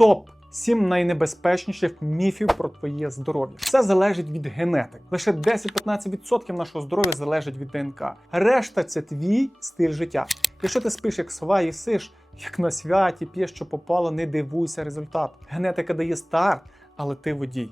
Топ 7 найнебезпечніших міфів про твоє здоров'я. Все залежить від генетик. Лише 10-15% нашого здоров'я залежить від ДНК. Решта це твій стиль життя. Якщо ти спиш як сова і сиш, як на святі, п'єш, що попало, не дивуйся результату. Генетика дає старт, але ти водій.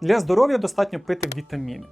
Для здоров'я достатньо пити вітаміни.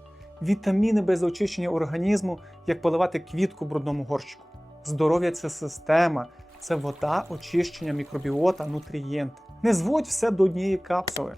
Вітаміни без очищення організму, як поливати квітку брудному горщику. Здоров'я це система, це вода, очищення, мікробіота, нутрієнти. Не зводь все до однієї капсули.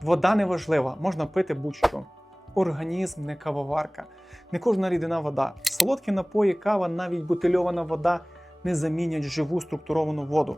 Вода не важлива, можна пити будь-що. Організм не кавоварка, не кожна рідина вода. Солодкі напої, кава, навіть бутильована вода не замінять живу структуровану воду.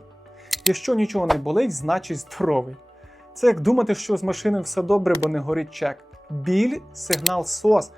Якщо нічого не болить, значить здоровий. Це як думати, що з машиною все добре, бо не горить чек. Біль сигнал СОС,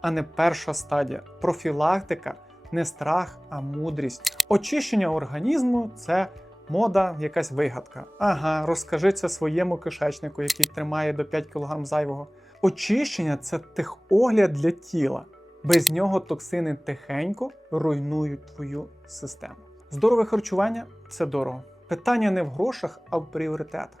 а не перша стадія. Профілактика не страх, а мудрість. Очищення організму це мода, якась вигадка. Ага, розкажи це своєму кишечнику, який тримає до 5 кг зайвого. Очищення це техогляд для тіла. Без нього токсини тихенько руйнують твою систему. Здорове харчування це дорого. Питання не в грошах, а в пріоритетах.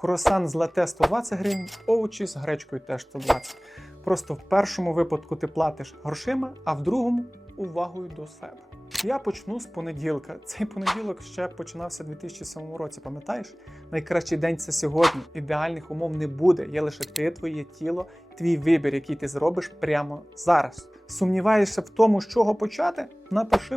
Круасан з лате 120 гривень, овочі з гречкою теж 120. Просто в першому випадку ти платиш грошима, а в другому увагою до себе. Я почну з понеділка. Цей понеділок ще починався у 2007 році. Пам'ятаєш? Найкращий день це сьогодні. Ідеальних умов не буде. Є лише ти, твоє тіло, твій вибір, який ти зробиш прямо зараз. Сумніваєшся в тому, з чого почати? Напиши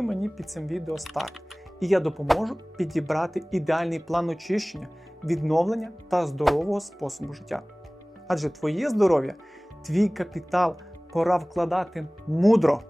мені під цим відео старт. І я допоможу підібрати ідеальний план очищення, відновлення та здорового способу життя. Адже твоє здоров'я, твій капітал пора вкладати мудро.